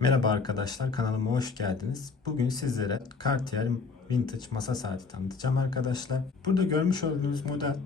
Merhaba arkadaşlar kanalıma hoş geldiniz. Bugün sizlere Cartier Vintage masa saati tanıtacağım arkadaşlar. Burada görmüş olduğunuz model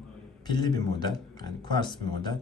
pilli bir model. Yani kuars bir model.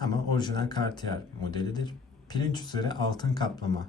Ama orijinal Cartier modelidir. Pirinç üzeri altın kaplama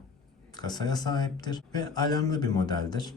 kasaya sahiptir ve alarmlı bir modeldir.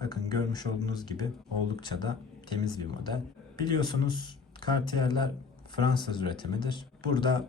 Bakın görmüş olduğunuz gibi oldukça da temiz bir model. Biliyorsunuz Cartier'ler Fransız üretimidir. Burada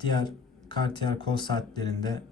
diğer Cartier kol saatlerinde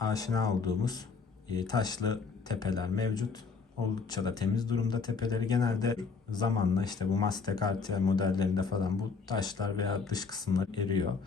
aşina olduğumuz e, taşlı tepeler mevcut. Oldukça da temiz durumda tepeleri. Genelde zamanla işte bu Master Cartier modellerinde falan bu taşlar veya dış kısımlar eriyor.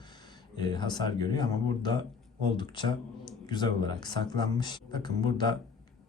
e, hasar görüyor ama burada oldukça güzel olarak saklanmış. Bakın burada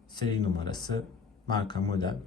seri numarası, marka model,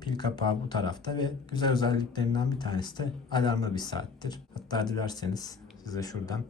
pil kapağı bu tarafta ve güzel özelliklerinden bir tanesi de alarmlı bir saattir. Hatta dilerseniz size şuradan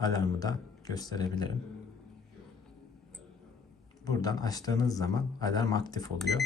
alarmı da gösterebilirim. Buradan açtığınız zaman alarm aktif oluyor.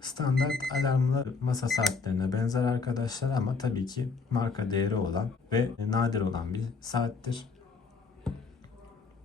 Standart alarmlı masa saatlerine benzer arkadaşlar ama tabii ki marka değeri olan ve nadir olan bir saattir.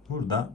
Burada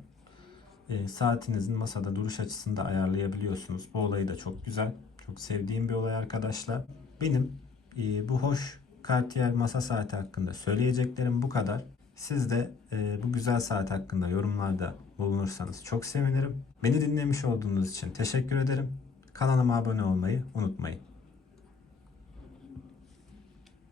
e, saatinizin masada duruş açısını da ayarlayabiliyorsunuz. Bu olayı da çok güzel. Çok sevdiğim bir olay arkadaşlar. Benim e, bu hoş Cartier masa saati hakkında söyleyeceklerim bu kadar. Siz de e, bu güzel saat hakkında yorumlarda bulunursanız çok sevinirim. Beni dinlemiş olduğunuz için teşekkür ederim. Kanalıma abone olmayı unutmayın.